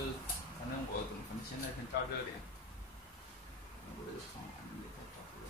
个反正我可能现在先照这点，我这个床反正也在照这里。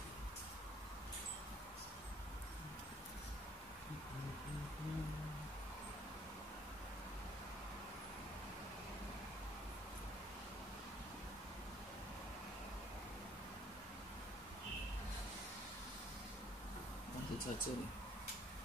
我就在这里，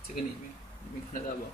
这个里面，你们看得到不？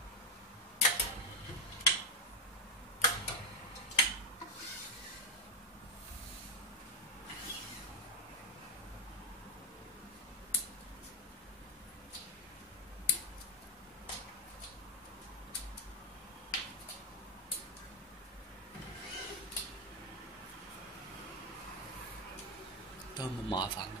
这么麻烦呢！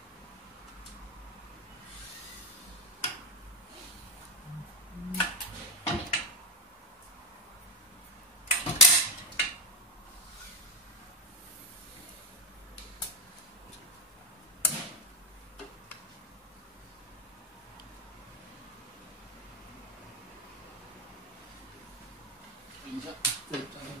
mangia.